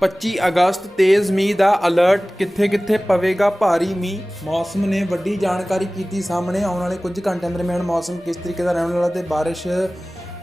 25 ਅਗਸਤ, ਤੇਜ਼ ਮੀਂਹ ਦਾ ਅਲਰਟ ਕਿੱਥੇ-ਕਿੱਥੇ ਪਵੇਗਾ ਭਾਰੀ ਮੀਂਹ? ਮੌਸਮ ਨੇ ਵੱਡੀ ਜਾਣਕਾਰੀ ਕੀਤੀ ਸਾਹਮਣੇ, ਆਉਣ ਵਾਲੇ ਕੁਝ ਘੰਟਿਆਂ ਦਰਮਿਆਨ ਮੌਸਮ ਕਿਸ ਤਰੀਕੇ ਦਾ ਰਹਿਣ ਵਾਲਾ ਤੇ ਬਾਰਿਸ਼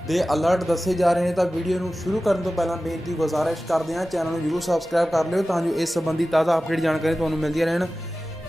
ਦੇ ਅਲਰਟ ਦੱਸੇ ਜਾ ਰਹੇ ਨੇ, ਤਾਂ ਵੀਡੀਓ ਨੂੰ ਸ਼ੁਰੂ ਕਰਨ ਤੋਂ ਪਹਿਲਾਂ ਬੇਨਤੀ, ਗੁਜ਼ਾਰਿਸ਼ ਕਰਦੇ ਹਾਂ, ਚੈਨਲ ਨੂੰ ਜਰੂਰ ਸਬਸਕ੍ਰਾਈਬ ਕਰ ਲਿਓ, ਤਾਂ ਜੋ ਇਸ ਸੰਬੰਧੀ ਤਾਜ਼ਾ ਅਪਡੇਟ ਜਾਣਕਾਰੀ ਤੁਹਾਨੂੰ ਮਿਲਦੀਆਂ ਰਹਿਣ।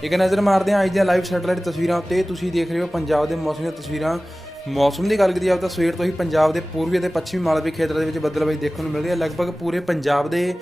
ਇੱਕ ਨਜ਼ਰ ਮਾਰਦੇ ਹਾਂ, ਅੱਜ ਦੀਆਂ ਲਾਈਵ ਸੈਟੇਲਾਈਟ ਤਸਵੀਰਾਂ ਉੱਤੇ, ਤੁਸੀਂ ਦੇਖ ਰਹੇ ਹੋ ਪੰਜਾਬ ਦੇ ਮੌਸਮ ਦੀਆਂ ਤਸਵੀਰਾਂ। ਮੌਸਮ ਦੀ ਗੱਲ ਕਰੀਏ ਜਾਵੇ ਤਾਂ ਸਵੇਰ ਤੋਂ ਹੀ ਪੰਜਾਬ ਦੇ ਪੂਰਬੀ ਅਤੇ ਪੱਛਮੀ ਮਾਲਵੇ ਖੇਤਰ ਦੇ ਵਿੱਚ ਬੱਦਲਬਾਈ ਦੇਖਣ ਨੂੰ ਮਿਲ ਰਹੀ ਹੈ। ਲਗਭਗ ਪੂਰੇ ਪੰਜਾਬ ਦੇ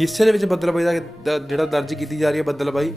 ਹਿੱਸੇ ਦੇ ਵਿੱਚ ਬੱਦਲਬਾਈ ਦਾ ਦ- ਜਿਹੜਾ ਦਰਜ ਕੀਤੀ ਜਾ ਰਹੀ ਹੈ ਬੱਦਲਬਾਈ।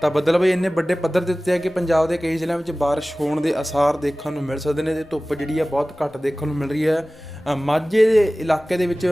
ਤਾਂ ਬੱਦਲਬਾਈ ਇੰਨੇ ਵੱਡੇ ਪੱਧਰ ਦੇ ਉੱਤੇ ਹੈ ਕਿ ਪੰਜਾਬ ਦੇ ਕਈ ਜ਼ਿਲ੍ਹਿਆਂ ਵਿੱਚ ਬਾਰਿਸ਼ ਹੋਣ ਦੇ ਅਸਾਰ ਦੇਖਣ ਨੂੰ ਮਿਲ ਸਕਦੇ ਨੇ ਤੇ ਧੁੱਪ ਜਿਹੜੀ ਆ ਬਹੁਤ ਘੱਟ ਦੇਖਣ ਨੂੰ ਮਿਲ ਰਹੀ ਹੈ। ਮਾਝੇ ਦੇ ਇਲਾਕੇ ਦੇ ਵਿੱਚ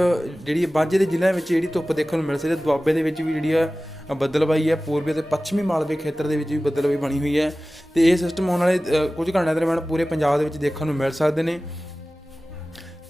ਜਿਹੜੀ ਮਾਝੇ ਦੇ ਜ਼ਿਲ੍ਹਿਆਂ ਵਿੱਚ ਜਿਹੜੀ ਧੁੱਪ ਦੇਖਣ ਨੂੰ ਮਿਲ ਸਕਦੀ ਹੈ। ਦੁਆਬੇ ਦੇ ਵਿੱਚ ਵੀ ਜਿਹੜੀ ਆ ਅ, ਬੱਦਲਬਾਈ ਹੈ। ਪੂਰਬੀ ਅਤੇ ਪੱਛਮੀ ਮਾਲਵੇ ਖੇਤਰ ਦੇ ਵਿੱਚ ਵੀ ਬੱਦਲਬਾਈ ਬਣੀ ਹੋਈ ਹੈ। ਤੇ ਇਹ ਸਿਸਟਮ ਆਉਣ ਵਾਲੇ ਕੁਝ ਘੰਟਿਆਂ ਦਰਮਿਆਨ ਪੂਰੇ ਪੰਜਾਬ ਦੇ ਵਿੱਚ ਦੇਖਣ ਨੂੰ ਮਿਲ ਸਕਦੇ ਨੇ।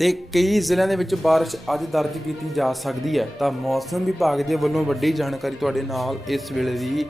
ਤੇ ਕਈ ਜ਼ਿਲ੍ਹਿਆਂ ਦੇ ਵਿੱਚ ਬਾਰਿਸ਼ ਅੱਜ ਦਰਜ ਕੀਤੀ ਜਾ ਸਕਦੀ ਹੈ। ਤਾਂ ਮੌਸਮ ਵਿਭਾਗ ਦੇ ਵੱਲੋਂ ਵੱਡੀ ਜਾਣਕਾਰੀ ਤੁਹਾਡੇ ਨਾਲ ਇਸ ਵੇਲੇ ਦੀ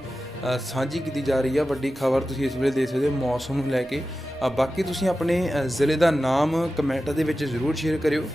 ਸਾਂਝੀ ਕੀਤੀ ਜਾ ਰਹੀ ਹੈ। ਵੱਡੀ ਖਬਰ ਤੁਸੀਂ ਇਸ ਵੇਲੇ ਦੇਖ ਸਕਦੇ ਹੋ ਮੌਸਮ ਨੂੰ ਲੈ ਕੇ। ਬਾਕੀ ਤੁਸੀਂ ਆਪਣੇ ਜ਼ਿਲ੍ਹੇ ਦਾ ਨਾਮ ਕਮੈਂਟ ਦੇ ਵਿੱਚ ਜ਼ਰੂਰ ਸ਼ੇਅਰ ਕਰਿਓ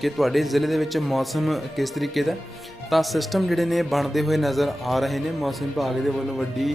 ਕਿ ਤੁਹਾਡੇ ਜ਼ਿਲ੍ਹੇ ਦੇ ਵਿੱਚ ਮੌਸਮ ਕਿਸ ਤਰੀਕੇ ਦਾ ਤਾਂ ਸਿਸਟਮ ਜਿਹੜੇ ਨੇ ਬਣਦੇ ਹੋਏ ਨਜ਼ਰ ਆ ਰਹੇ ਨੇ। ਮੌਸਮ ਵਿਭਾਗ ਦੇ ਵੱਲੋਂ ਵੱਡੀ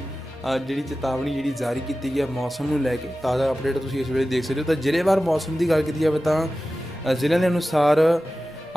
ਜਿਹੜੀ ਚੇਤਾਵਨੀ ਜਿਹੜੀ ਜਾਰੀ ਕੀਤੀ ਗਈ ਹੈ ਮੌਸਮ ਨੂੰ ਲੈ ਕੇ। ਤਾਜ਼ਾ ਅਪਡੇਟ ਤੁਸੀਂ ਇਸ ਵੇਲੇ ਦੇਖ ਸਕਦੇ ਹੋ। ਤਾਂ ਜ਼ਿਲ੍ਹੇਵਾਰ ਮੌਸਮ ਦੀ ਗੱਲ ਕੀਤੀ ਜਾਵੇ ਤਾਂ ਜ਼ਿਲ੍ਹਿਆਂ ਦੇ ਅਨੁਸਾਰ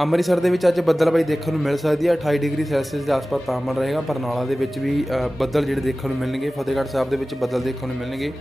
ਅੰਮ੍ਰਿਤਸਰ ਦੇ ਵਿੱਚ ਅੱਜ ਬੱਦਲਬਾਈ ਦੇਖਣ ਨੂੰ ਮਿਲ ਸਕਦੀ ਹੈ। 28 ਡਿਗਰੀ ਸੈਲਸੀਅਸ ਦੇ ਆਸ-ਪਾਸ ਤਾਪਮਾਨ ਰਹੇਗਾ। ਬਰਨਾਲਾ ਦੇ ਵਿੱਚ ਵੀ ਬੱਦਲ ਜਿਹੜੇ ਦੇਖਣ ਨੂੰ ਮਿਲਣਗੇ। ਫਤਿਹਗੜ੍ਹ ਸਾਹਿਬ ਦੇ ਵਿੱਚ ਬੱਦਲ ਦੇਖਣ ਨੂੰ ਮਿਲਣਗੇ।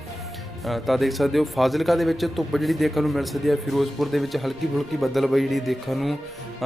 ਤਾਂ ਦੇਖ ਸਕਦੇ ਹੋ ਫਾਜ਼ਿਲਕਾ ਦੇ ਵਿੱਚ ਧੁੱਪ ਜਿਹੜੀ ਦੇਖਣ ਨੂੰ ਮਿਲ ਸਕਦੀ ਹੈ। ਫਿਰੋਜ਼ਪੁਰ ਦੇ ਵਿੱਚ ਹਲਕੀ ਫੁਲਕੀ ਬੱਦਲਬਾਈ ਜਿਹੜੀ ਦੇਖਣ ਨੂੰ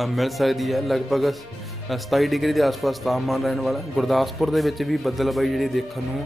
ਮਿਲ ਸਕਦੀ ਹੈ। ਲਗਭਗ ਅ, 27 ਡਿਗਰੀ ਦੇ ਆਸ-ਪਾਸ ਤਾਪਮਾਨ ਰਹਿਣ ਵਾਲਾ। ਗੁਰਦਾਸਪੁਰ ਦੇ ਵਿੱਚ ਵੀ ਬੱਦਲਬਾਈ ਜਿਹੜੀ ਦੇਖਣ ਨੂੰ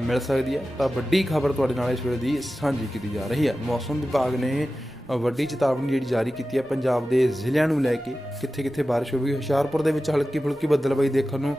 ਮਿਲ ਸਕਦੀ ਹੈ। ਤਾਂ ਵੱਡੀ ਖਬਰ ਤੁਹਾਡੇ ਨਾਲ ਇਸ ਵੇਲੇ ਦੀ ਸਾਂਝੀ ਕੀਤੀ ਜਾ ਰਹੀ ਹੈ। ਮੌਸਮ ਵਿਭਾਗ ਨੇ ਵੱਡੀ ਚੇਤਾਵਨੀ ਜਿਹੜੀ ਜਾਰੀ ਕੀਤੀ ਹੈ ਪੰਜਾਬ ਦੇ ਜ਼ਿਲ੍ਹਿਆਂ ਨੂੰ ਲੈ ਕੇ ਕਿੱਥੇ ਕਿੱਥੇ ਬਾਰਿਸ਼ ਹੋਵੇਗੀ ਹੁਸ਼ਿਆਰਪੁਰ ਦੇ ਵਿੱਚ ਹਲਕੀ ਫੁਲਕੀ ਬੱਦਲਬਾਈ ਦੇਖਣ ਨੂੰ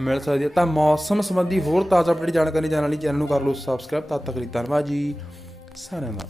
ਮਿਲ ਸਕਦੀ ਹੈ। ਤਾਂ ਮੌਸਮ ਸੰਬੰਧੀ ਹੋਰ ਤਾਜ਼ਾ ਅਪਡੇਟ ਜਾਣਕਾਰੀ ਜਾਣਨ ਲਈ ਚੈਨਲ ਨੂੰ ਕਰ ਲਓ ਸਬਸਕ੍ਰਾਈਬ ਤਦ ਤੱਕ ਲਈ ਧੰਨਵਾਦ ਜੀ। ਸਾਰਿਆਂ ਦਾ।